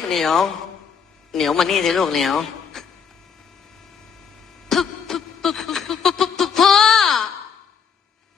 กเหนียว เหนียวมานี่สิลูกเหนียวพ่อ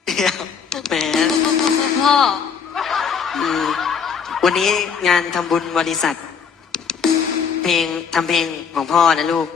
เดี๋ยวแหมพ่ออืมวันนี้งานทำบุญบริษัท เพลงทำเพลงของพ่อนะลูก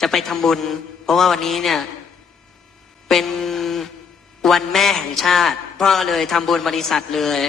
จะไปทำบุญ เพราะว่าวันนี้เนี่ย เป็นวันแม่แห่งชาติ พ่อเลยทำบุญบริษัทเลย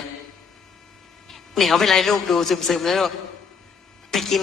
เหนียวเป็นไรลูกดูซึมๆแล้วลูก ไปกิน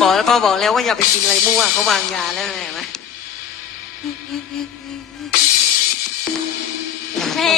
บอกแล้วพ่อบอกแล้วว่าอย่าไปกินอะไรมั่วเขาวางยาแล้วเห็นไหมแม่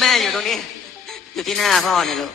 แม่อยู่ตรงนี้ อยู่ที่หน้าพ่อเนี่ยลูก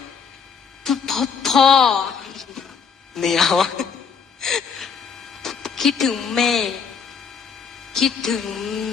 พ่อพ่อเหนียวคิดถึงแม่ คิดถึง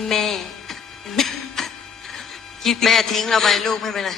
แม่ คิดแม่ทิ้งเราไปลูกไม่เป็นไร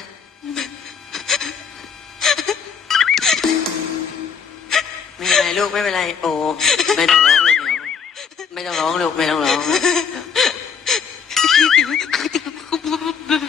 ลูกไม่เป็นไรโอ้ไม่ต้องร้องเลยเหนียวไม่ต้องร้องลูกไม่ต้องร้อง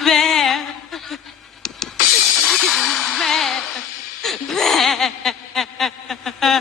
แม่แม่แม่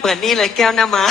เปิดนี่เลยแก้วหน้ามา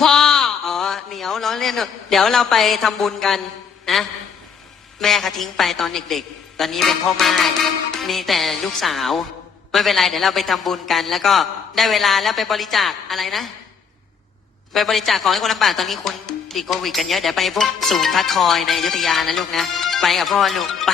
พ่ออ๋อเหนียวร้อนเล่นเดี๋ยวเราไปทำบุญกันนะ แม่เขาทิ้งไปตอนเด็กๆ ตอนนี้เป็นพ่อไม้มีแต่ลูกสาว ไม่เป็นไรเดี๋ยวเราไปทำบุญกัน แล้วก็ได้เวลาแล้วไปบริจาคอะไรนะ ไปบริจาคของให้คนลำบากตอนนี้คนติดโควิดกันเยอะเดี๋ยวไปพวกศูนย์พักคอยในอยุธยานะลูกนะ ไปกับพ่อลูกไป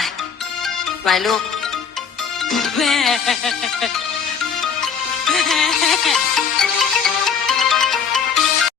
ไปลูกแม่